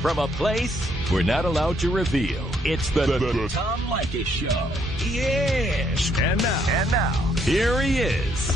from a place we're not allowed to reveal. It's the, the, the Tom Leykis Show. Yes. And now. And now. Here he is.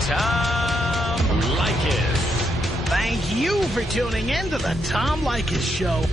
Tom Leykis. Thank you for tuning in to the Tom Leykis Show.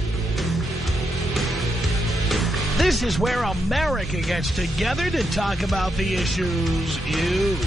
This is where America gets together to talk about the issues you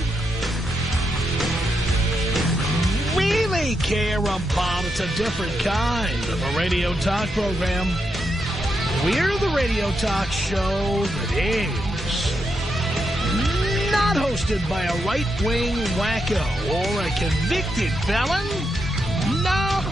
really care about. It's a different kind of a radio talk program. We're the radio talk show that is not hosted by a right-wing wacko or a convicted felon. No!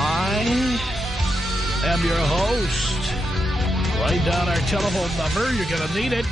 I am your host. Write down our telephone number. You're going to need it.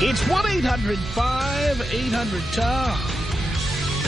It's 1-800-5800-TOM.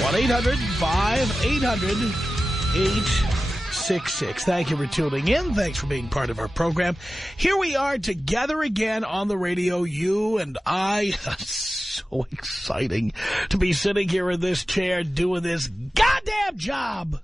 1-800-5800-866. Thank you for tuning in. Thanks for being part of our program. Here we are together again on the radio, you and I. so exciting to be sitting here in this chair doing this goddamn job.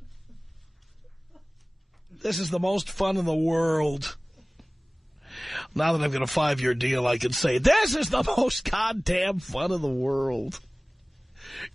This is the most fun in the world. Now that I've got a five-year deal, I can say, this is the most goddamn fun in the world.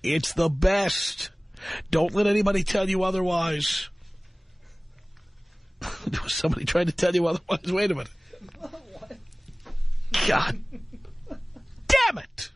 It's the best. Don't let anybody tell you otherwise. there Was somebody trying to tell you otherwise? Wait a minute. God damn it.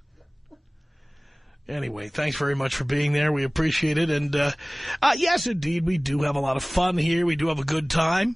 Anyway, thanks very much for being there. We appreciate it. And, uh, uh, yes, indeed, we do have a lot of fun here. We do have a good time.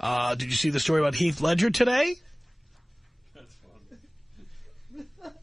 Uh, did you see the story about Heath Ledger today? That's fun.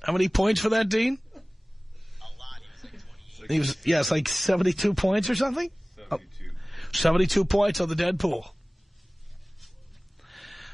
How many points for that, Dean? A lot. He was, like he was yes, like 72 points or something? 72. Oh, 72 points on the Deadpool.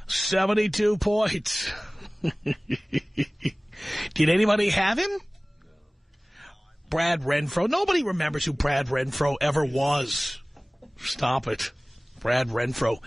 72 points. Did anybody have him? Brad Renfro. Nobody remembers who Brad Renfro ever was. Stop it. Brad Renfro.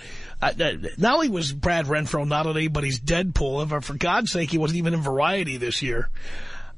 Uh, not only was Brad Renfro not on anybody's Deadpool, but for God's sake, he wasn't even in Variety this year.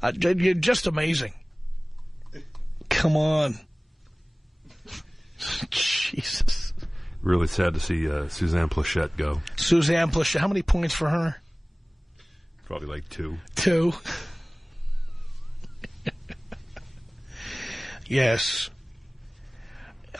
Uh, just amazing. Come on. Jesus. Really sad to see uh, Suzanne Pleshette go. Suzanne Pleshette. How many points for her? Probably like two. Two. yes.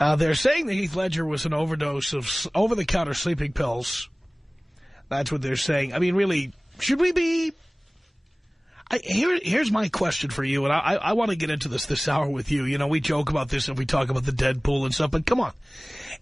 Uh, they're saying that Heath Ledger was an overdose of over-the-counter sleeping pills. That's what they're saying. I mean, really, should we be... I, here, here's my question for you, and I, I want to get into this this hour with you. You know, we joke about this and we talk about the Deadpool and stuff, but come on.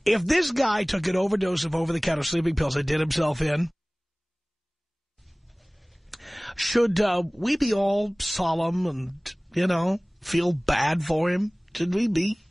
If this guy took an overdose of over-the-counter sleeping pills and did himself in, should uh, we be all solemn and, you know, feel bad for him? Should we be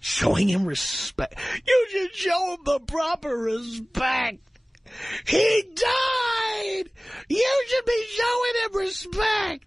showing him respect? You should show him the proper respect. He died! You should be showing him respect.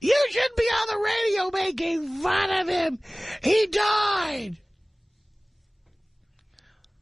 You should be on the radio making fun of him. He died.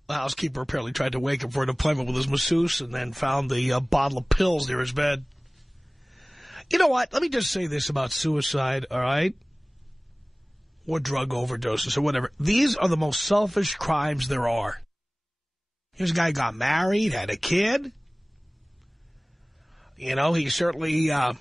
The housekeeper apparently tried to wake him for an appointment with his masseuse and then found the uh, bottle of pills near his bed. You know what? Let me just say this about suicide, all right? Or drug overdoses or whatever. These are the most selfish crimes there are. Here's a guy got married, had a kid. You know, he certainly uh,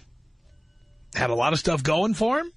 had a lot of stuff going for him.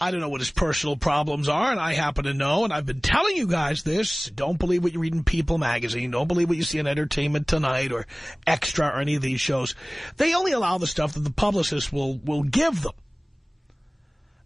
I don't know what his personal problems are, and I happen to know, and I've been telling you guys this. Don't believe what you read in People magazine. Don't believe what you see in Entertainment Tonight or Extra or any of these shows. They only allow the stuff that the publicist will, will give them.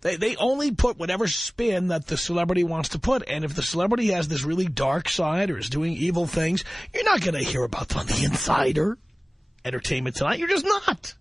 They, they only put whatever spin that the celebrity wants to put. And if the celebrity has this really dark side or is doing evil things, you're not going to hear about them on The Insider, Entertainment Tonight. You're just not.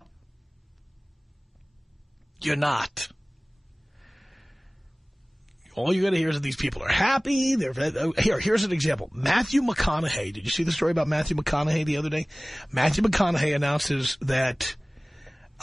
You're not. All you're going to hear is that these people are happy. They're Here, here's an example. Matthew McConaughey. Did you see the story about Matthew McConaughey the other day? Matthew McConaughey announces that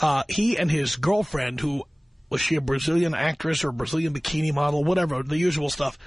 uh, he and his girlfriend, who was she a Brazilian actress or Brazilian bikini model, whatever, the usual stuff,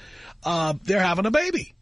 uh, they're having a baby.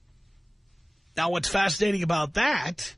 Now, what's fascinating about that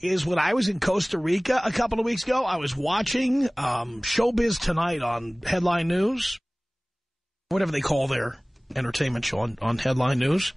is when I was in Costa Rica a couple of weeks ago, I was watching um, Showbiz Tonight on Headline News. whatever they call their entertainment show on, on Headline News.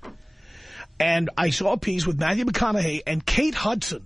And I saw a piece with Matthew McConaughey and Kate Hudson,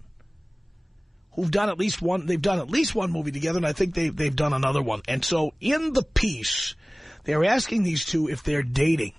who've done at least one, they've done at least one movie together, and I think they, they've done another one. And so in the piece, they're asking these two if they're dating.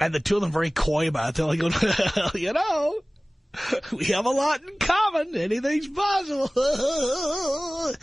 And the two of them very coy about it. They're like, well, you know, we have a lot in common. Anything's possible.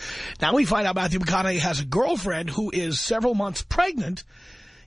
now we find out Matthew McConaughey has a girlfriend who is several months pregnant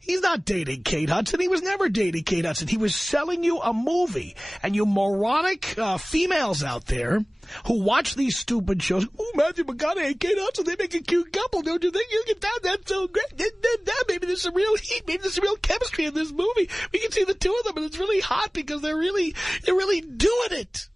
He's not dating Kate Hudson. He was never dating Kate Hudson. He was selling you a movie. And you moronic uh, females out there who watch these stupid shows, oh, Matthew McConaughey and Kate Hudson, they make a cute couple. Don't you think you can tell that's so great? That Maybe there's some real heat. Maybe there's some real chemistry in this movie. We can see the two of them, and it's really hot because they're really, they're really doing it.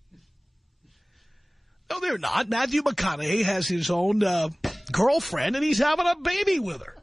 No, they're not. Matthew McConaughey has his own uh, girlfriend, and he's having a baby with her.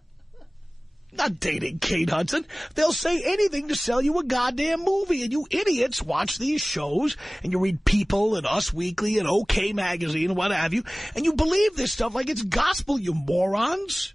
Not dating Kate Hudson. They'll say anything to sell you a goddamn movie. And you idiots watch these shows and you read People and Us Weekly and OK Magazine and what have you. And you believe this stuff like it's gospel, you morons.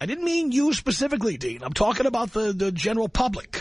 I didn't mean you specifically, Dean. I'm talking about the, the general public.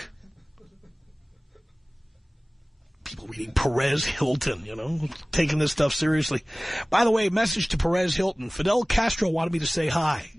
People reading Perez Hilton, you know, taking this stuff seriously. By the way, message to Perez Hilton. Fidel Castro wanted me to say hi.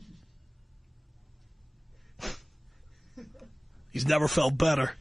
He's never felt better.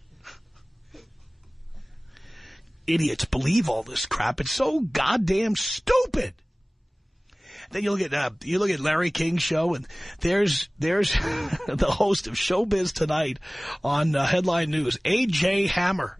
Idiots believe all this crap. It's so goddamn stupid. Then you look at uh, you look at Larry King's show, and there's there's the host of Showbiz Tonight on uh, Headline News, A.J. Hammer,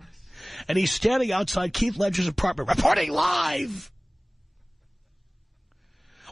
and he's standing outside Heath Ledger's apartment reporting live.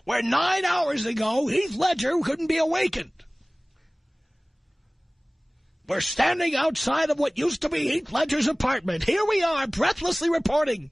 Where nine hours ago, Heath Ledger couldn't be awakened. We're standing outside of what used to be Heath Ledger's apartment. Here we are, breathlessly reporting.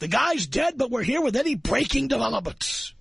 The guy's dead, but we're here with any breaking developments.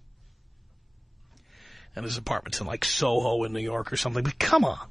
And his apartment's in, like, Soho in New York or something. But come on.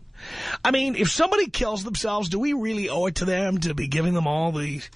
I mean, if somebody kills themselves, do we really owe it to them to be giving them all these,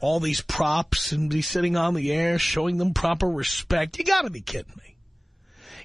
all these props and be sitting on the air showing them proper respect? You got to be kidding me.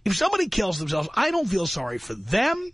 If somebody kills themselves, I don't feel sorry for them.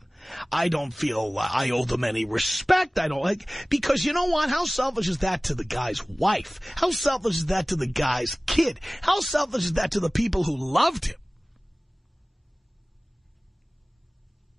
I don't feel uh, I owe them any respect. I don't like, because you know what? How selfish is that to the guy's wife? How selfish is that to the guy's kid? How selfish is that to the people who loved him?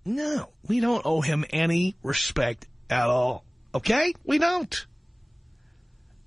No, we don't owe him any respect at all. Okay? We don't.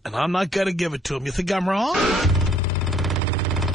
And I'm not going to give it to him. You think I'm wrong?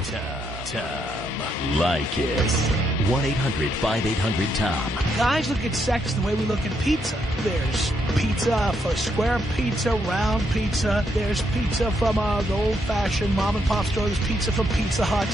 Tom, Tom Leykis. 1-800-5800-TOM. Guys look at sex the way we look at pizza. There's pizza for square pizza, round pizza. There's pizza from uh, the old-fashioned mom-and-pop store. There's pizza from Pizza Hut.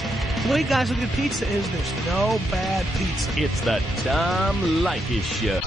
The way guys look at pizza is there's no bad pizza. It's the Tom Leykis Show.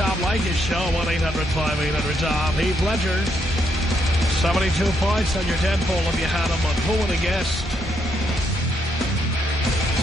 Tom Leykis Show, 1-800-5800-TOM. Heath Ledger, 72 points on your Deadpool if you had them, but who would have guessed?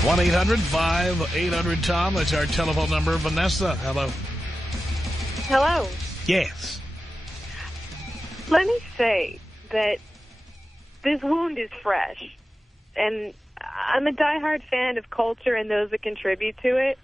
1-800-5800-TOM. That's our telephone number. Vanessa, hello. Hello. Yes. Let me say that this wound is fresh. And I'm a diehard fan of culture and those that contribute to it.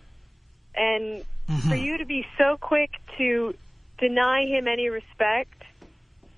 And Mm-hmm. for you to be so quick to deny him any respect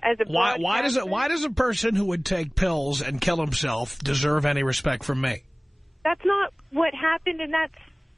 as a Why, why does it? Why does a person who would take pills and kill himself deserve any respect from me? That's not what happened, and that's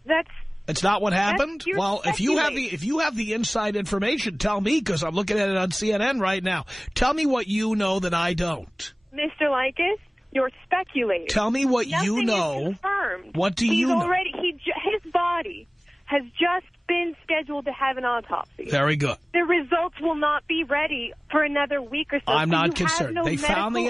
that's It's not what happened. Well, if you have the if you have the inside information, tell me because I'm looking at it on CNN right now. Tell me what you know that I don't. Mr. Leykis. You're speculating. Tell me what Nothing you know. confirmed. What do He's you know? already he his body has just been scheduled to have an autopsy. Very good. The results will not be ready for another week or so. I'm not concerned. no they found the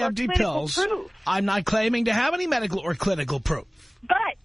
empty pills. Proof. I'm not claiming to have any medical or clinical proof. But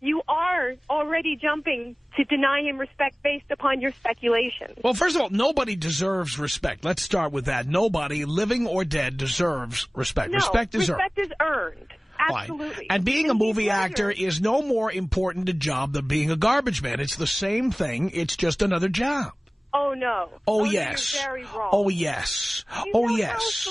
you are already jumping to deny him respect based upon your speculation. Well, first of all, nobody deserves respect. Let's start with that. Nobody, living or dead, deserves respect. no, respect is earned. respect is earned. Fine. Absolutely. And being a movie actor is no more important a job than being a garbage man. It's the same thing. It's just another job. Oh, no. Oh, oh no, yes. You're very wrong. Oh, yes. You Oh, know yes. How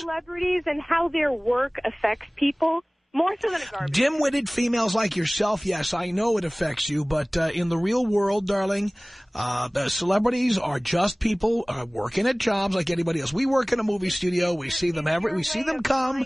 celebrities and how their work affects people more so than a garbage. Dim-witted females like yourself, yes, I know it affects you, but uh, in the real world, darling, uh, the celebrities are just people uh, working at jobs like anybody else. We work in a movie studio. We see them every. We see them come.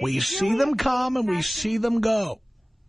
We see them come, and we see them go.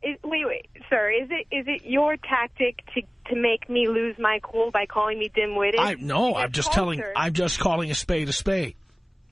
Is, wait, wait, sir. Is it is it your tactic to to make me lose my cool by calling me dim-witted? I no, Because I'm just culture, telling. I'm just calling a spade a spade.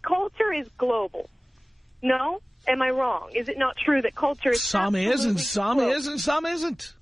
culture is global. No, am I wrong? Is it not true that culture is Some is and some is and some isn't.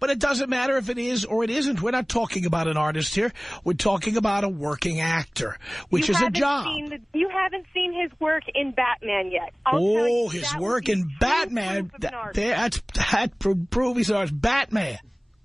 But it doesn't matter if it is or it isn't. We're not talking about an artist here. We're talking about a working actor, which You is a job. Seen the, you haven't seen his work in Batman yet. I'll Oh, his work in Batman. proof of an That, artist. that's that pro- prove he's an Batman.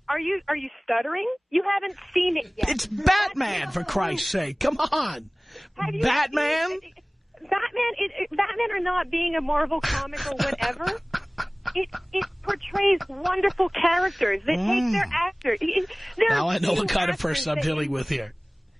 Are you are you stuttering? You haven't seen it yet. It's Batman, for Christ's sake. Come on. Batman? seen- Batman, it, it, Batman or not being a Marvel comic or whatever, it it portrays wonderful characters that take their actor. it- Mm. Now I know what kind of person I'm dealing with here.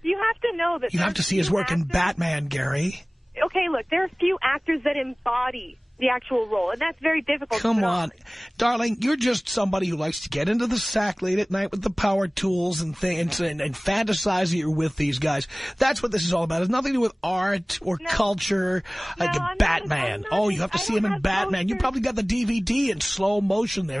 You have to know that You have to see his work in Batman, Gary. Okay, look, there are a few actors that embody the actual role, and that's very difficult. Come on. Darling, you're just somebody who likes to get into the sack late at night with the power tools and things and, and fantasize that you're with these guys. That's what this is all about. It's nothing to do with art or No. culture like No, a I'm Batman. I'm not oh, you have to I see him in Batman. You probably got the DVD in slow motion there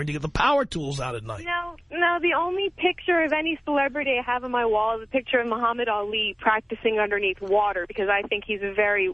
and you get the power tools out at night. No, no, the only picture of any celebrity I have on my wall is a picture of Muhammad Ali practicing underneath water because I think he's a very,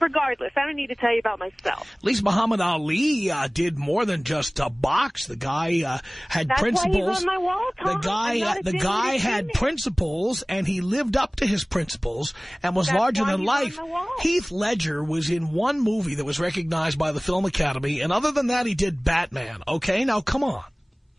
regardless, I don't need to tell you about myself. At least Muhammad Ali uh, did more than just uh, box. The guy uh, had That's principles. on my wall, the guy, uh, the guy had principles, and he lived up to his principles and was That's larger than life. Heath Ledger was in one movie that was recognized by the Film Academy, and other than that, he did Batman. Okay, now come on.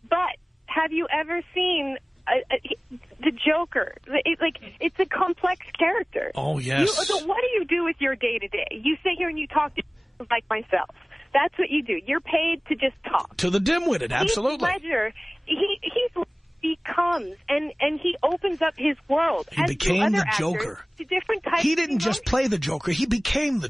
But have you ever seen uh, uh, the Joker? It, like, it's a complex character. Oh You, yes. so what do you do with your day-to-day? You sit here and you talk to like myself. That's what you do. You're paid to just talk. to the dim-witted, absolutely. Heath Ledger, he he's becomes and and he opens up his world. He became the actors, Joker. To different types. He didn't just play the Joker; he became the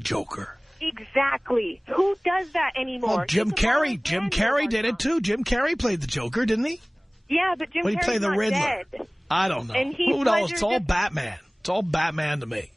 Joker. exactly. Who does that anymore? Well, Jim It's a lot Carrey. Jim Carrey did it too. Jim Carrey played the Joker, didn't he? Yeah, but Jim Well, he Carrey's played the Riddler. dead. I don't know. And Who knows? It's all Batman. It's all Batman to me.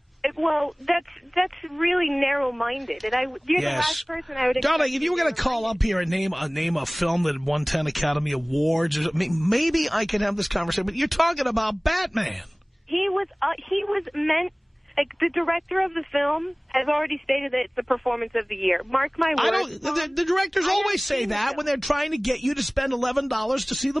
Well, that's that's really narrow-minded, and I you're the last person I would. Darling, if you were going to call up here and name a name a film that won 10 Academy Awards, or maybe I could have this conversation. But you're talking about Batman. He was uh, he was meant. Like the director of the film has already stated that it's the performance of the year. Mark my words. I don't. The, the directors I always say that the when they're trying to get you to spend eleven dollars to see the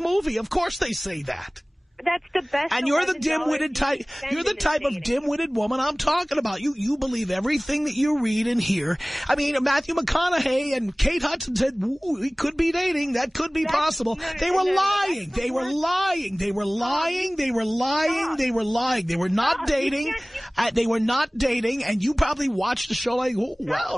movie. Of course they say that. That's the best. And you're the dim-witted type. You're the type of dim-witted woman I'm talking about. You you believe everything that you read and hear. I mean, Matthew McConaughey and Kate Hudson said we could be dating. That could be That's- possible. no, they were no, no, lying. They were lying. They were lying. They were lying. Stop. They were lying. They were not Stop. Dating. Uh, they were not dating. And you probably watched the show like, oh wow,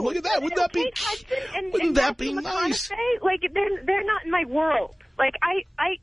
look at that. Wouldn't that be? Kate and, Wouldn't and that be nice? Like they're they're not in my world. Like I I.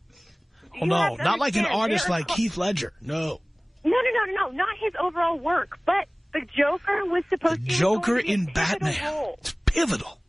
Oh you no, have to not like an artist like co- Heath Ledger. No. No, no, no, no, no, not his overall work, but the Joker was supposed The to. Joker was going in a Batman. Role. It's pivotal.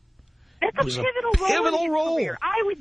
That's It was a a pivotal role. in pivotal role. Career. I would.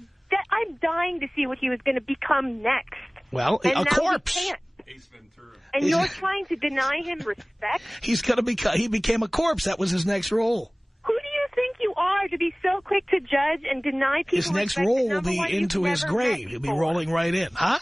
I'm dying to see what he was going to become next. Well, And a now he corpse. can't. Ace Ventura. And He's- you're trying to deny him respect. He's gonna become. He became a corpse. That was his next role. Who do you think you are to be so quick to judge and deny people His next role will be into his grave. He'll be rolling right in, huh?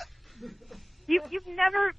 You, you've never.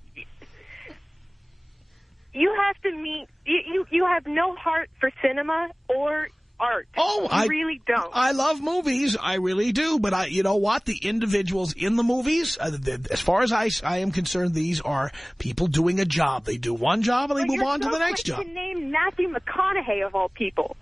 You have to meet. You, you you have no heart for cinema or art. Oh, you I really don't. I love movies. I really do. But I, you know what? The individuals in the movies, uh, the, as far as I, I am concerned, these are people doing a job. They do one job and they But move on to the next job. To name Matthew McConaughey of all people.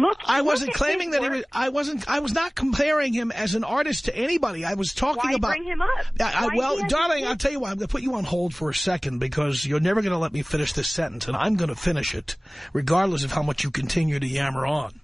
Look, I wasn't claiming that he was. I wasn't. I was not comparing him as an artist to anybody. I was talking Why about. bring him up? I, I, well, darling, I'll tell you what. I'm going to put you on hold for a second because you're never going to let me finish this sentence, and I'm going to finish it, regardless of how much you continue to yammer on.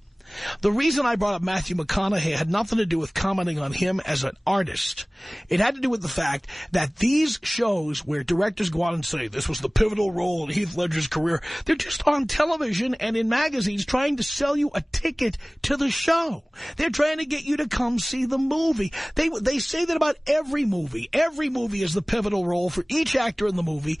The reason I brought up Matthew McConaughey had nothing to do with commenting on him as an artist. It had to do with the fact that these shows where directors go on and say, this was the pivotal role in Heath Ledger's career, they're just on television and in magazines trying to sell you a ticket to the show. They're trying to get you to come see the movie. They, they say that about every movie. Every movie is the pivotal role for each actor in the movie.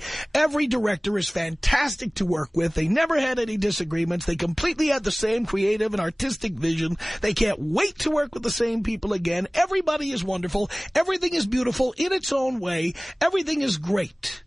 Every director is fantastic to work with. They never had any disagreements. They completely had the same creative and artistic vision. They can't wait to work with the same people again. Everybody is wonderful. Everything is beautiful in its own way. Everything is great.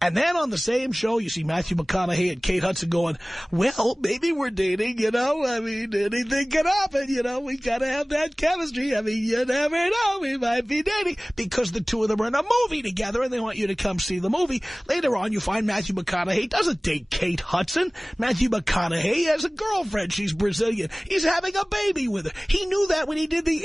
And then on the same show, you see Matthew McConaughey and Kate Hudson going, well, maybe we're dating, you know. I mean, anything can happen, you know. We got to have that chemistry. I mean, you never know. We might be dating. Because the two of them are in a movie together and they want you to come see the movie. Later on, you find Matthew McConaughey doesn't date Kate Hudson. Matthew McConaughey has a girlfriend. She's Brazilian. He's having a baby with her. He knew that when he did the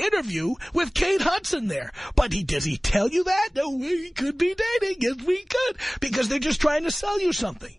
interview with Kate Hudson there. But he does he tell you that? No, we could be dating. Yes, we could because they're just trying to sell you something.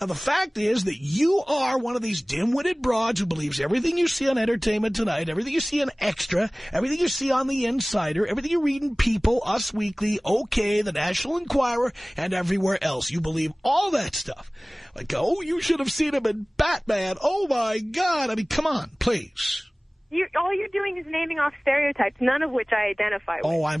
Now, the fact is that you are one of these dim-witted broads who believes everything you see on Entertainment Tonight, everything you see on Extra, everything you see on The Insider, everything you read in People, Us Weekly, OK, The National Enquirer, and everywhere else. You believe all that stuff. Like, oh, you should have seen him in Batman. Oh, my God. I mean, come on, please. You, all you're doing is naming off stereotypes, none of which I identify with. Oh, I'm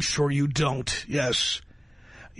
sure you don't. Yes.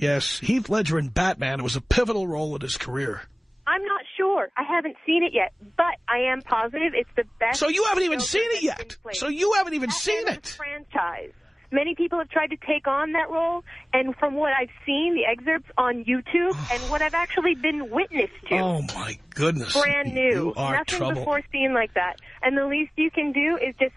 Yes, Heath Ledger in Batman was a pivotal role in his career. I'm not sure. I haven't seen it yet, but I am positive it's the best. So you haven't even seen it yet. So you haven't even seen it. Franchise. Many people have tried to take on that role, and from what I've seen, the excerpts on YouTube, and what I've actually been witness to. Oh, my goodness. Brand new. Nothing trouble. before seen like that. And the least you can do is just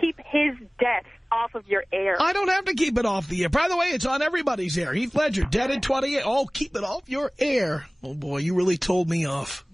keep his death off of your air. I don't have to keep it off the air. By the way, it's on everybody's air. Heath Ledger, dead in 28. Oh, keep it off your air. Oh, boy, you really told me off.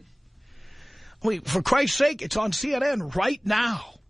Wait, for Christ's sake, it's on CNN right now.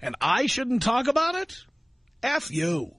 And I shouldn't talk about it? F you.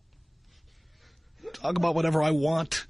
Talk about whatever I want.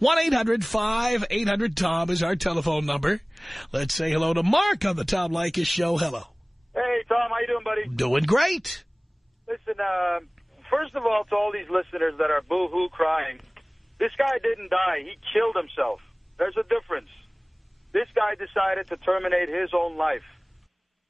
1-800-5800-TOM is our telephone number. Let's say hello to Mark on the Tom Leykis show. Hello. Hey, Tom, how you doing, buddy? Doing great. Listen, uh, first of all, to all these listeners that are boo-hoo crying, this guy didn't die. He killed himself. There's a difference. This guy decided to terminate his own life.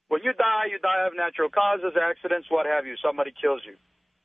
When you die, you die of natural causes, accidents, what have you. Somebody kills you.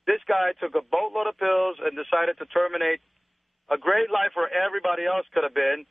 This guy took a boatload of pills and decided to terminate a great life where everybody else could have been.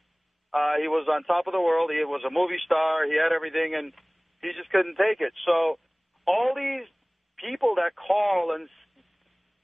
Uh, he was on top of the world. He was a movie star. He had everything, and he just couldn't take it. So all these people that call and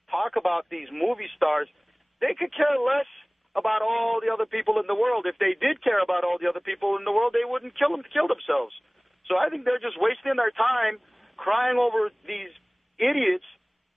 talk about these movie stars, they could care less about all the other people in the world. If they did care about all the other people in the world, they wouldn't kill them, kill themselves. So I think they're just wasting their time crying over these idiots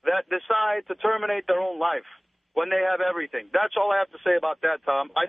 that decide to terminate their own life when they have everything. That's all I have to say about that, Tom. I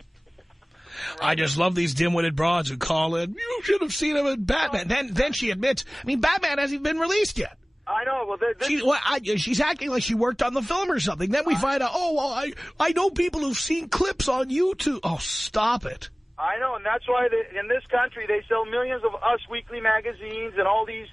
I just love these dim-witted broads who call in. You should have seen him in Batman. Then, then she admits, I mean, Batman hasn't even been released yet. I know. Well, this, She, well, I, she's acting like she worked on the film or something. Then we find out, oh, well, I, I know people who've seen clips on YouTube. Oh, stop it. I know, and that's why they, in this country they sell millions of Us Weekly magazines and all these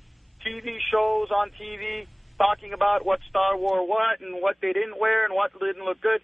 TV shows on TV talking about what star wore what and what they didn't wear and what didn't look good.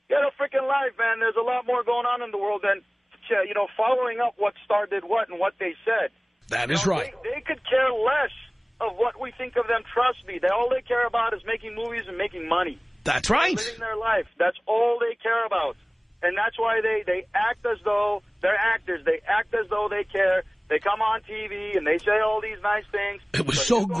Get a freaking life, man. There's a lot more going on in the world than, Uh, you know, following up what star did what and what they said. That is You know, right. They, they could care less of what we think of them. Trust me. They, all they care about is making movies and making money. That's right. Living their life. That's all they care about. And that's why they, they act as though they're actors. They act as though they care. They come on TV and they say all these nice things. It was so you go to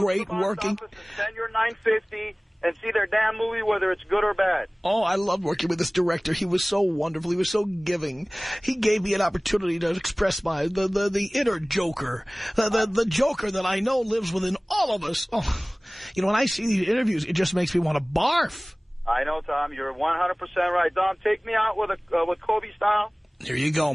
great working. Spend your 950 and see their damn movie, whether it's good or bad. Oh, I loved working with this director. He was so wonderful. He was so giving. He gave me an opportunity to express my the the, the inner joker, the, the the joker that I know lives within all of us. Oh, you know, when I see these interviews, it just makes me want to barf. I know, Tom. You're 100% right. Tom, take me out with a uh, with Kobe style. Here you go,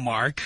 Mark.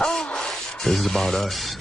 This is about us.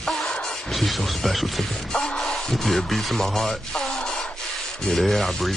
She's so special to me. Yeah, it beats in my heart. Yeah, the air I breathe.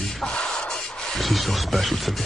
She's so special to me.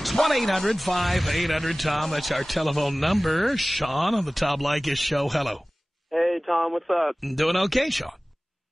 It's 1-800-5800-TOM. That's our telephone number. Sean on the Tom Leykis show. Hello. Hey, Tom, what's up? Doing okay, Sean?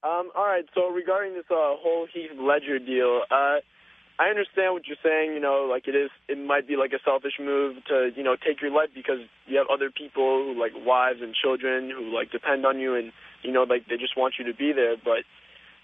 Um, all right, so regarding this uh, whole Heath Ledger deal, uh, I understand what you're saying. You know, like it is, it might be like a selfish move to, you know, take your life because you have other people who like wives and children who like depend on you, and you know, like they just want you to be there. But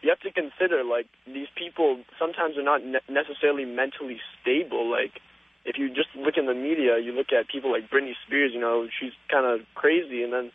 you have to consider like these people sometimes are not ne necessarily mentally stable. Like if you just look in the media, you look at people like Britney Spears. You know, she's kind of crazy, and then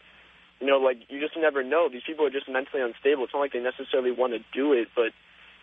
you know, like you just never know. These people are just mentally unstable. It's not like they necessarily want to do it, but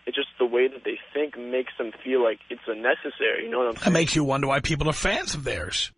it's just the way that they think makes them feel like it's unnecessary. You know what I'm saying? That makes you wonder why people are fans of theirs.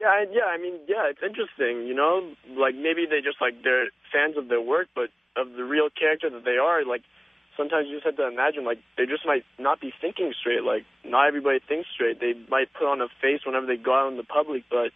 Yeah, I, yeah. I mean, yeah, it's interesting. You know, like maybe they just like they're fans of their work, but of the real character that they are, like sometimes you just have to imagine like they just might not be thinking straight. Like not everybody thinks straight. They might put on a face whenever they go out in the public, but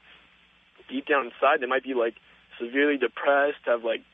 deep down inside they might be like severely depressed, have like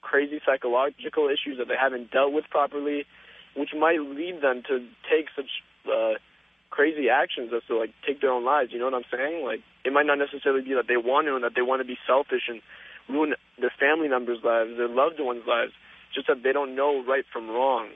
crazy psychological issues that they haven't dealt with properly, which might lead them to take such uh, crazy actions as to like take their own lives. You know what I'm saying? Like it might not necessarily be that they want to and that they want to be selfish and ruin their family members' lives, their loved ones' lives, just that they don't know right from wrong.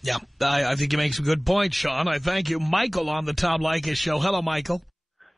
Yeah, I, I think you make some good points, Sean. I thank you. Michael on the Tom Leykis show. Hello, Michael.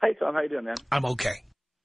Hey, Tom. How you doing, man? I'm okay.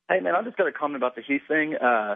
Hey, man, I just got a comment about the Heath thing. Uh,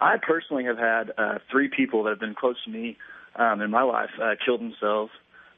I personally have had uh, three people that have been close to me um, in my life uh, kill themselves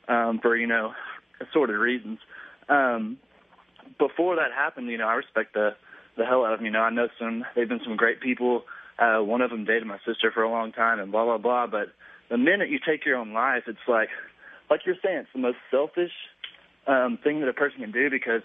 um, for, you know, assorted reasons. Um, before that happened, you know, I respect the the hell out of them. You know, I know some, they've been some great people. Uh, one of them dated my sister for a long time and blah, blah, blah. But the minute you take your own life, it's like, like you're saying, it's the most selfish um, thing that a person can do because,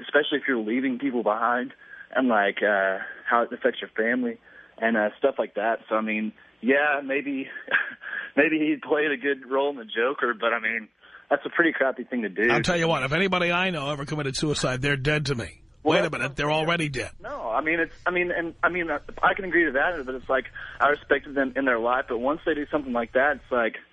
especially if you're leaving people behind and like uh, how it affects your family and uh, stuff like that. So I mean, yeah, maybe maybe he played a good role in the Joker, but I mean, that's a pretty crappy thing to do. I'll tell you what, if anybody I know ever committed suicide, they're dead to me. Well, Wait a minute, they're already dead. No, I mean it's. I mean, and I mean, uh, I can agree to that. But it's like I respected them in their life, but once they do something like that, it's like,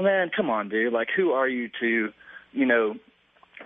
man, come on, dude. Like, who are you to, you know,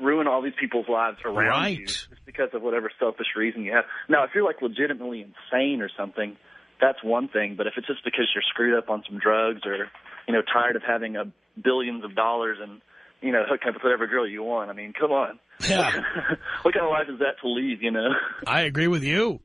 ruin all these people's lives around Right. you just because of whatever selfish reason you have? Now, if you're like legitimately insane or something, that's one thing. But if it's just because you're screwed up on some drugs or, you know, tired of having a billions of dollars and you know, hook up with whatever girl you want. I mean, come on. Yeah. what kind of life is that to lead, you know? I agree with you.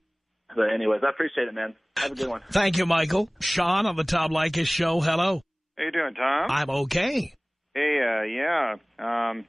But anyways, I appreciate it, man. Have a good one. Thank you, Michael. Sean on the Tom Leykis show. Hello. How you doing, Tom? I'm okay. Hey, uh, yeah. Um,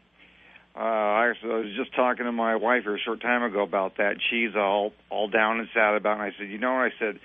uh, I was- just talking to my wife here a short time ago about that. She's all all down and sad about it. And I said, you know what? I said,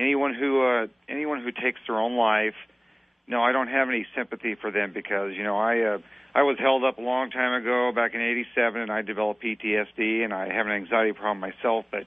anyone who uh, anyone who takes their own life, no, I don't have any sympathy for them because you know I uh, I was held up a long time ago back in '87, and I developed PTSD, and I have an anxiety problem myself. But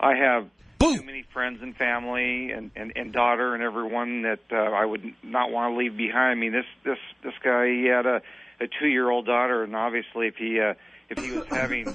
I have too many friends and family and, and, and daughter and everyone that uh, I would not want to leave behind. I mean, this this this guy he had a a two year old daughter, and obviously if he uh, if he was having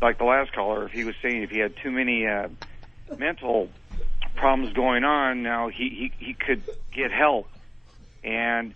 like the last caller, if he was saying if he had too many uh, mental problems going on, now he he he could get help, and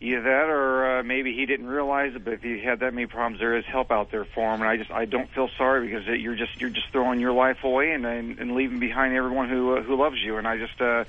either that or uh, maybe he didn't realize it. But if he had that many problems, there is help out there for him. And I just I don't feel sorry because it, you're just you're just throwing your life away and and, and leaving behind everyone who uh, who loves you. And I just uh,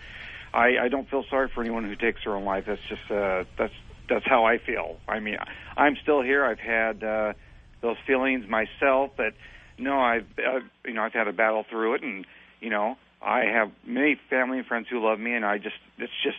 I I don't feel sorry for anyone who takes their own life. That's just uh, that's that's how I feel. I mean, I'm still here. I've had uh, those feelings myself, but no, I've, I've you know I've had to battle through it, and you know I have many family and friends who love me, and I just it's just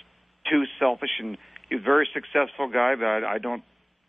too selfish. And he's a very successful guy, but I, I don't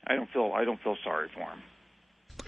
I don't feel I don't feel sorry for him.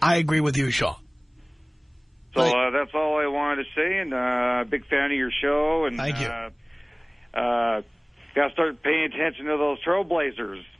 I agree with you, Sean. So uh, that's all I wanted to say, and uh, big fan of your show. And Thank you. Uh, uh, got to start paying attention to those trailblazers.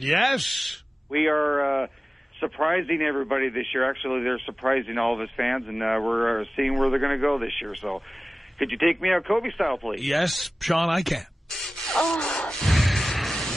Yes. We are uh, surprising everybody this year. Actually, they're surprising all of us fans, and uh, we're uh, seeing where they're going to go this year. So, could you take me out Kobe style, please? Yes, Sean, I can. Oh.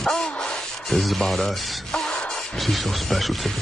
Oh. This is about us. Oh. She's so special to me.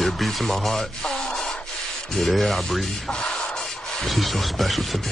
Yeah, it beats in my heart. Yeah, the air I breathe. She's so special to me.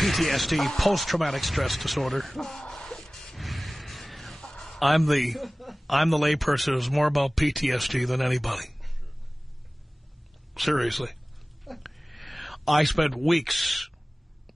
PTSD, post-traumatic stress disorder. I'm the I'm the layperson who's more about PTSD than anybody. Seriously. I spent weeks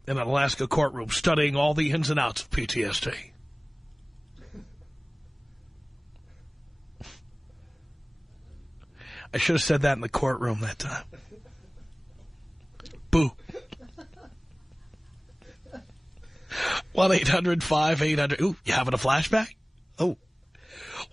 in an Alaska courtroom studying all the ins and outs of PTSD. I should have said that in the courtroom that time. Boo. 1-800-5800. Ooh, you having a flashback? Oh.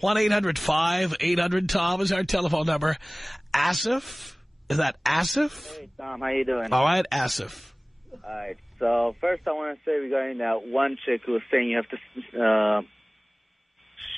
1-800-5800-TOM is our telephone number. Asif? Is that Asif? Hey, Tom, how you doing? All right, Asif. All right. So first, I want to say regarding that one chick who was saying you have to uh,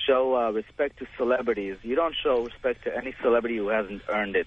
show uh, respect to celebrities. You don't show respect to any celebrity who hasn't earned it.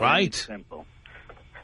Right. Simple.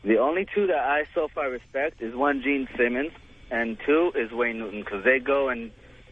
The only two that I so far respect is one, Gene Simmons, and two is Wayne Newton, because they go and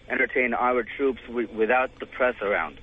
entertain our troops wi without the press around.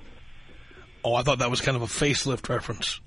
Oh, I thought that was kind of a facelift reference.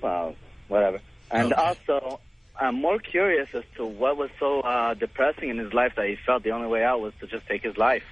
Well, whatever. And also, I'm more curious as to what was so uh, depressing in his life that he felt the only way out was to just take his life.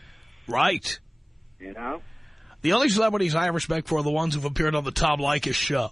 Right. You know? The only celebrities I respect for are the ones who've appeared on the Tom Leykis show.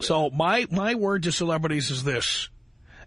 So my, my word to celebrities is this.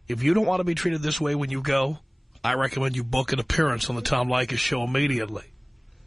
If you don't want to be treated this way when you go, I recommend you book an appearance on the Tom Leykis show immediately.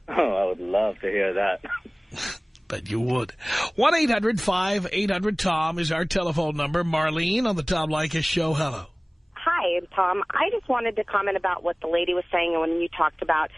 Oh, I would love to hear that. Bet you would. 1-800-5800-TOM is our telephone number. Marlene on the Tom Leykis show. Hello. Hi, Tom. I just wanted to comment about what the lady was saying and when you talked about.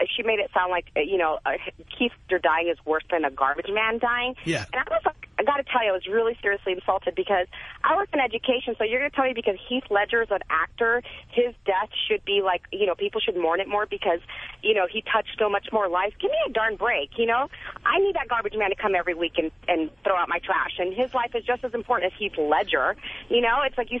She made it sound like you know uh, Heath dying is worse than a garbage man dying. Yeah. And I was like, I got to tell you, I was really seriously insulted because I work in education. So you're going to tell me because Heath Ledger is an actor, his death should be like you know people should mourn it more because you know he touched so much more life. Give me a darn break. You know, I need that garbage man to come every week and and throw out my trash, and his life is just as important as Heath Ledger. You know, it's like you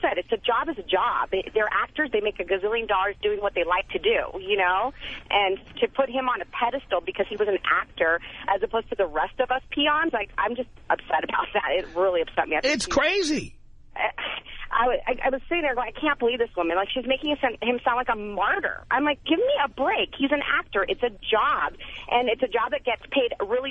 said, it's a job is a job. They're actors. They make a gazillion dollars doing what they like to do. You know, and to put him on a pedestal because he was an actor as opposed to the rest of us peons, like I'm just upset about that. It really upset me. It's crazy. I, was- I, I was sitting there going, I can't believe this woman. Like, she's making him sound, like a martyr. I'm like, give me a break. He's an actor. It's a job. And it's a job that gets paid really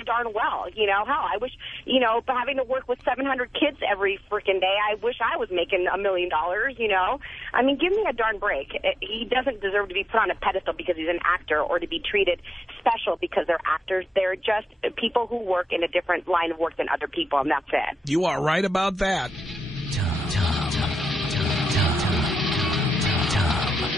darn well. You know, hell, I wish, you know, having to work with 700 kids every freaking day, I wish I was making a million dollars, you know. I mean, give me a darn break. It- He doesn't deserve to be put on a pedestal because he's an actor or to be treated special because they're actors. They're just people who work in a different line of work than other people, and that's it. You are right about that.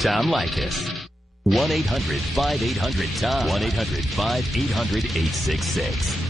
Tom Leykis. 1-800-5800-TOM. 1-800-5800-866.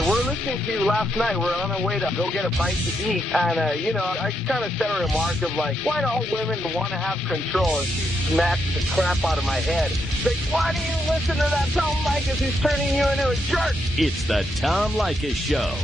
We're listening to you last night. We're on our way to go get a bite to eat. And, uh, you know, I kind of said a remark of like, why do all women want to have control? And she smacked the crap out of my head. Like, why do you listen to that Tom Leykis who's turning you into a jerk? It's the Tom Leykis Show.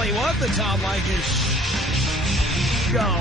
Hollywood, the Tom Leykis Show.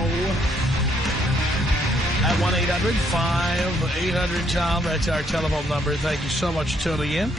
At 1-800-5800-TOM. That's our telephone number. Thank you so much for tuning in.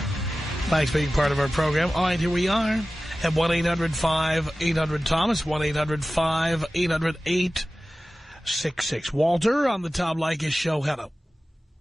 Thanks for being part of our program. All right, here we are. At 1-800-5800-TOM. It's 1-800-5800-866. Walter on the Tom Leykis Show. Hello.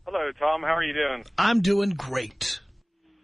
Hello, Tom. How are you doing? I'm doing great.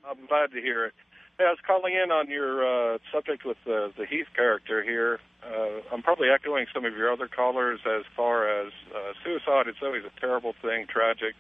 I'm glad to hear it. Hey, I was calling in on your uh, subject with the, the Heath character here. Uh, I'm probably echoing some of your other callers as far as uh, suicide. It's always a terrible thing, tragic,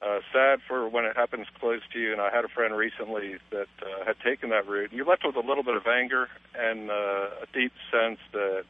uh, sad for when it happens close to you. And I had a friend recently that uh, had taken that route. And you're left with a little bit of anger and uh, a deep sense that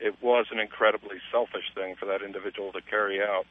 it was an incredibly selfish thing for that individual to carry out.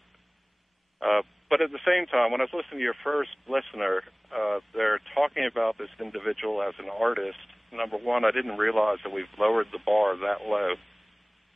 Uh, but at the same time, when I was listening to your first listener, uh, they're talking about this individual as an artist. Number one, I didn't realize that we've lowered the bar that low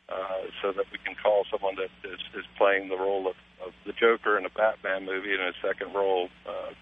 uh, so that we can call someone that is, is playing the role of, of the Joker in a Batman movie in his second role uh,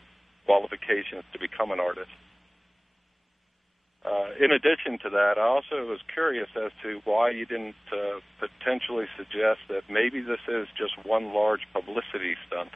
qualifications to become an artist. Uh, in addition to that, I also was curious as to why you didn't uh, potentially suggest that maybe this is just one large publicity stunt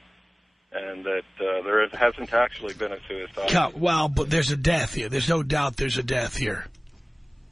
and that uh, there is, hasn't actually been a suicide. Yeah, well, but there's a death here. There's no doubt there's a death here.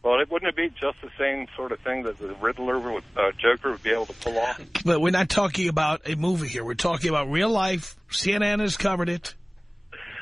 Well, it wouldn't it be just the same sort of thing that the Riddler, would, uh, Joker, would be able to pull off? But we're not talking about a movie here. We're talking about real life. CNN has covered it.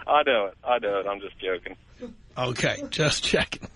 I know it. I know it. I'm just joking. Okay, just checking.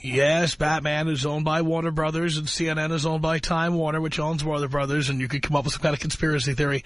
Yes, Batman is owned by Warner Brothers, and CNN is owned by Time Warner, which owns Warner Brothers, and you could come up with some kind of conspiracy theory.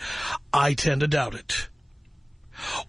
I tend to doubt it.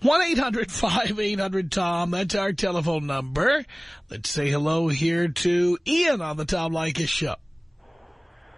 1-800-5800-TOM. That's our telephone number. Let's say hello here to Ian on the Tom Leykis show.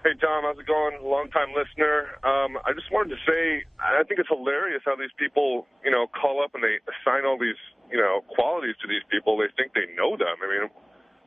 Hey, Tom, how's it going? Long-time listener. Um, I just wanted to say, I think it's hilarious how these people, you know, call up and they assign all these, you know, qualities to these people. They think they know them. I mean,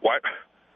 why?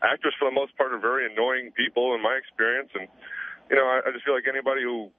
Actors, for the most part, are very annoying people in my experience. And, you know, I, I just feel like anybody who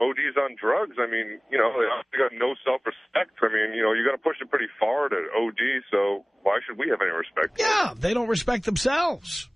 ODs on drugs, I mean, you know, they got no self-respect. I mean, you know, you got to push it pretty far to OD, so why should we have any respect? Yeah, they don't respect themselves.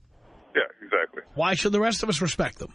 Yeah, exactly. Why should the rest of us respect them?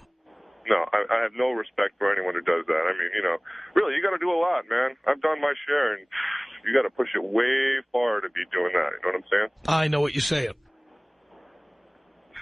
No, I, I have no respect for anyone who does that. I mean, you know, really, you got to do a lot, man. I've done my share, and you got to push it way far to be doing that. You know what I'm saying? I know what you're saying.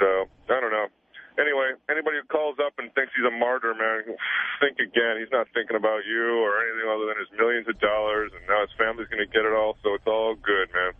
So, I don't know. Anyway, anybody who calls up and thinks he's a martyr, man, think again. He's not thinking about you or anything other than his millions of dollars, and now his family's going to get it all, so it's all good, man.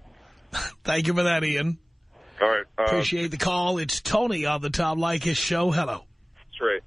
Thank you for that, Ian. All right. Uh, Appreciate the call. It's Tony on the Tom Leykis show. Hello. That's right.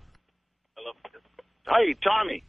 Hi, Tommy.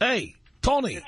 Hey, Tony.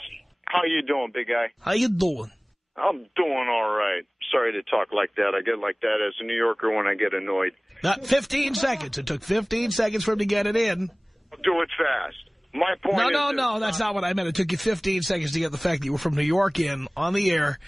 How you doing, big guy? How you doing? I'm doing all right. Sorry to talk like that. I get like that as a New Yorker when I get annoyed. Not 15 seconds. It took 15 seconds for him to get it in. I'll Do it fast. My point No, is no, no. That's not what I meant. It took you 15 seconds to get the fact that you were from New York in on the air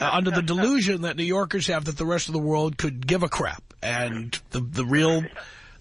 uh, under the delusion that New Yorkers have that the rest of the world could give a crap. And the, the real...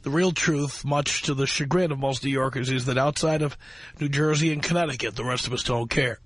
The real truth, much to the chagrin of most New Yorkers, is that outside of New Jersey and Connecticut, the rest of us don't care.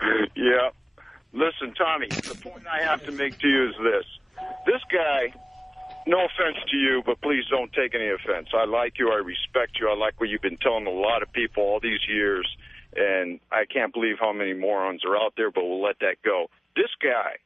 Yeah. Listen, Tommy, the point I have to make to you is this. This guy, no offense to you, but please don't take any offense. I like you. I respect you. I like what you've been telling a lot of people all these years. And I can't believe how many morons are out there, but we'll let that go. This guy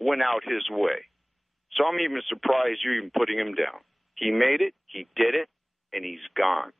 went out his way. So I'm even surprised you're even putting him down. He made it, he did it, and he's gone.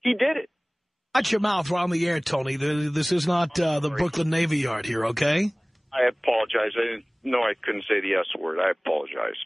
He did it. Watch your mouth. We're on the air, Tony. This is not uh, the Brooklyn Navy Yard here, okay? I apologize. I didn't know I couldn't say the S word. I apologize.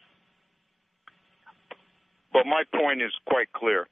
But my point is quite clear.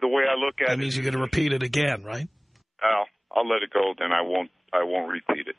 The way I look at it... That it, means you're going to repeat it again, right? I'll, I'll let it go. Then I won't. I won't repeat it.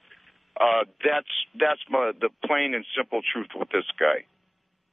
Uh, that's that's my the plain and simple truth with this guy.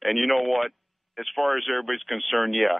And you know what? As far as everybody's concerned, yeah,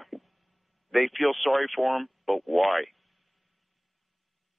they feel sorry for him, but why?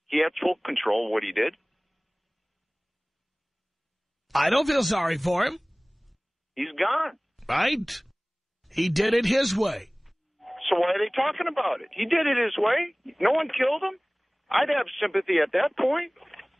He had full control of what he did. I don't feel sorry for him. He's gone. Right? He did it his way. So why are they talking about it? He did it his way. No one killed him. I'd have sympathy at that point.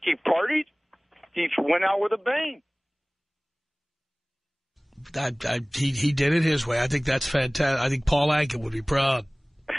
He partied. He went out with a bang. I, I, he, he did it his way. I think that's fantastic. I think Paul Anka would be proud.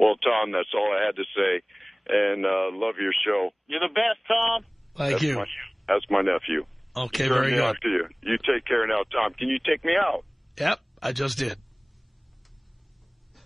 Well, Tom, that's all I had to say. And uh, love your show. You're the best, Tom. Thank that's you. My, that's my nephew. Okay, Turn very me good. After you. You take care now, Tom. Can you take me out? Yep, I just did.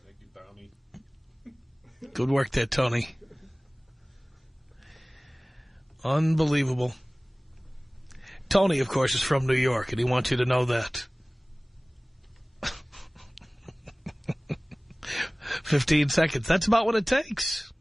Thank you, Bounty. good work there, Tony. Unbelievable. Tony, of course, is from New York, and he wants you to know that. 15 seconds. That's about what it takes.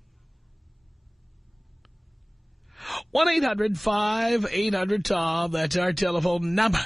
1-800-5800-TOM. That's our telephone number.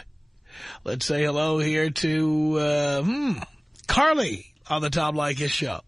Let's say hello here to uh, hmm, Carly on the Tom Leykis show.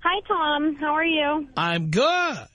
Hi, Tom. How are you? I'm good.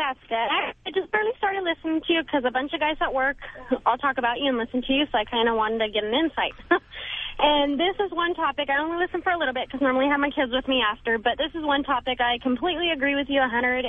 Fantastic. I just barely started listening to you because a bunch of guys at work all talk about you and listen to you, so I kind of wanted to get an insight. and this is one topic. I only listen for a little bit because normally I have my kids with me after, but this is one topic I completely agree with you 110%.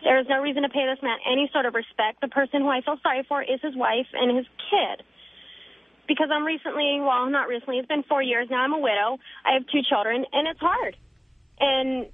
There is no reason to pay this man any sort of respect. The person who I feel sorry for is his wife and his kid. Because I'm recently, well, not recently, it's been four years now. I'm a widow. I have two children, and it's hard. And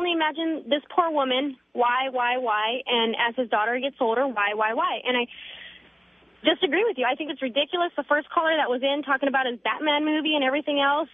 only imagine this poor woman, why, why, why, and as his daughter gets older, why, why, why. And I disagree with you. I think it's ridiculous. The first caller that was in talking about his Batman movie and everything else,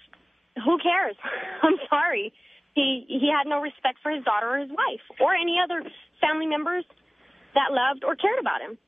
who cares? I'm sorry. He he had no respect for his daughter or his wife or any other family members that loved or cared about him.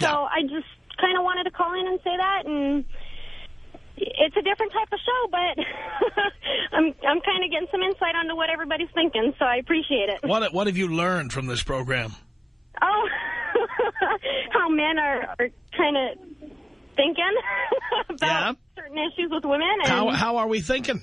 So I just kind of wanted to call in and say that, and it's a different type of show, but I'm I'm kind of getting some insight onto what everybody's thinking, so I appreciate it. What what have you learned from this program? Oh, how men are, are kind of thinking about certain issues with women. And How how are we thinking?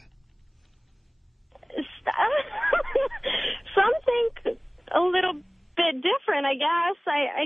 some think a little bit different, I guess. I, I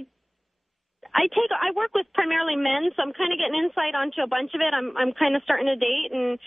I take I work with primarily men, so I'm kind of getting insight onto a bunch of it. I'm I'm kind of starting to date and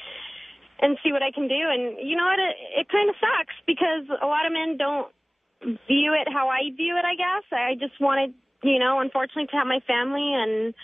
and see what I can do. And you know what? It, it kind of sucks because a lot of men don't view it how I view it. I guess I just wanted, you know, unfortunately, to have my family, and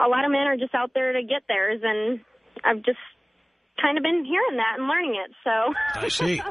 a lot of men are just out there to get theirs, and I've just kind of been hearing that and learning it. So I see.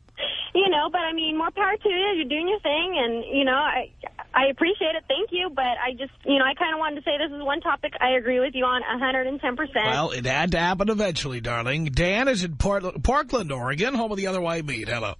you know, but I mean, more power to you. You're doing your thing, and you know, I I appreciate it. Thank you, but I just, you know, I kind of wanted to say this is one topic I agree with you on 110 percent. Well, it had to happen eventually, darling. Dan is in Port Portland, Oregon, home of the Other White Meat. Hello.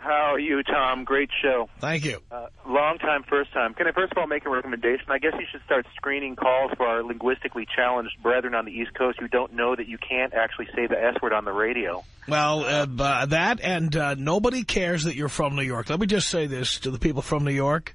How are you, Tom? Great show. Thank you. Uh, long time, first time. Can I first of all make a recommendation? I guess you should start screening calls for our linguistically challenged brethren on the East Coast who don't know that you can't actually say the S word on the radio. Well, uh, uh, that and uh, nobody cares that you're from New York. Let me just say this to the people from New York.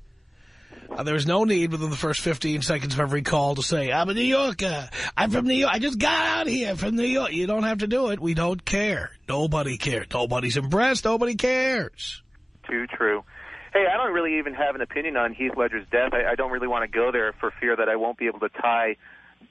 Uh, there's no need within the first 15 seconds of every call to say, I'm a New Yorker. I'm from New York. I just got out here from New York. You don't have to do it. We don't care. Nobody cares. Nobody's impressed. Nobody cares. Too true. Hey, I don't really even have an opinion on Heath Ledger's death. I, I don't really want to go there for fear that I won't be able to tie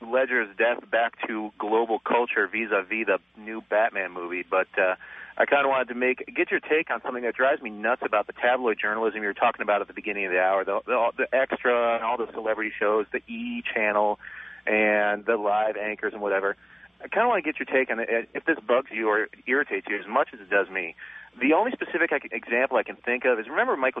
Ledger's death back to global culture vis-a-vis the new Batman movie. But uh, I kind of wanted to make get your take on something that drives me nuts about the tabloid journalism you were talking about at the beginning of the hour, the the, the extra and all the celebrity shows, the E channel, and the live anchors and whatever. I kind of want to get your take on it. If this bugs you or irritates you as much as it does me, the only specific I can, example I can think of is remember Michael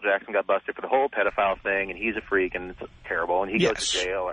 Jackson got busted for the whole pedophile thing, and he's a freak and it's terrible, and he Yes. goes to jail.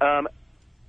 Um,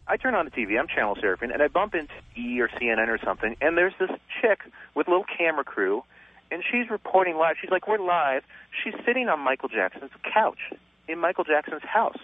I turn on the TV, I'm channel surfing, and I bump into E or CNN or something, and there's this chick with a little camera crew, and she's reporting live. She's like, "We're live." She's sitting on Michael Jackson's couch in Michael Jackson's house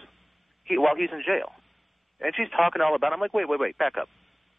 he, while he's in jail, and she's talking all about. I'm like, "Wait, wait, wait, back up.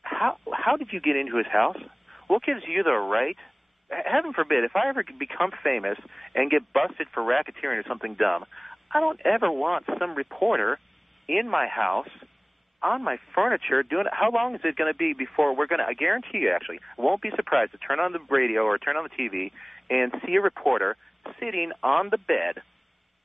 How how did you get into his house? What gives you the right?" Heaven forbid, if I ever become famous and get busted for racketeering or something dumb, I don't ever want some reporter in my house on my furniture doing it. How long is it going to be before we're going to, I guarantee you actually, won't be surprised to turn on the radio or turn on the TV and see a reporter sitting on the bed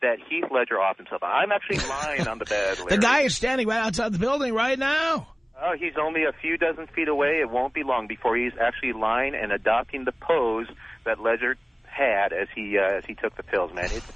that Heath Ledger offed himself. I'm actually lying on the bed. The guy is standing right outside the building right now. Oh, he's only a few dozen feet away. It won't be long before he's actually lying and adopting the pose that Ledger had as he uh, as he took the pills. Man, it's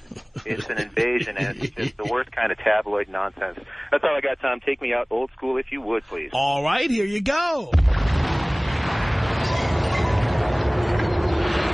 it's an invasion and it's just the worst kind of tabloid nonsense. That's all I got, Tom. Take me out old school if you would, please. All right, here you go.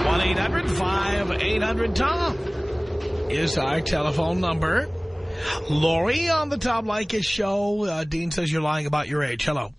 1-800-5800-TOM is our telephone number. Lori on the Tom Leykis show. Uh, Dean says you're lying about your age. Hello.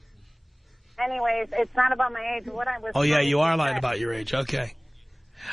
Anyways, it's not about my age. What I was. Oh, yeah, you are lying about your age. Okay.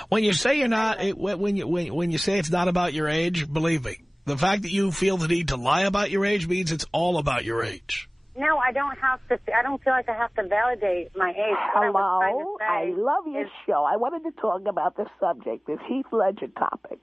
When you say you're not, it, when you when, when you say it's not about your age, believe me, the fact that you feel the need to lie about your age means it's all about your age. No, I don't have to. I don't feel like I have to validate my age. What I Hello, I love your is- show. I wanted to talk about the subject, this Heath Ledger topic.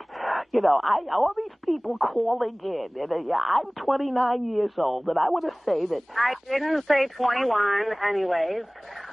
You know, I all these people calling in, and uh, yeah, I'm 29 years old, and I want to say that I didn't say 21, anyways.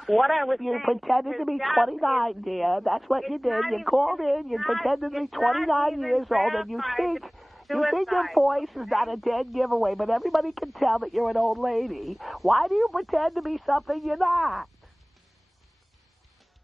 What I was you saying pretended to be that 29, dear. That's what you did. You called in, you pretended to be 29 years old, and you think. You think your voice is not a dead giveaway, but everybody can tell that you're an old lady. Why do you pretend to be something you're not?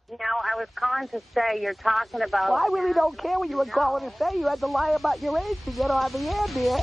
No, I was calling to say you're talking about. Well, I really don't care what you were calling to say. You had to lie about your age to get on the air, dear.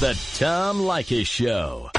The Tom Leykis Show.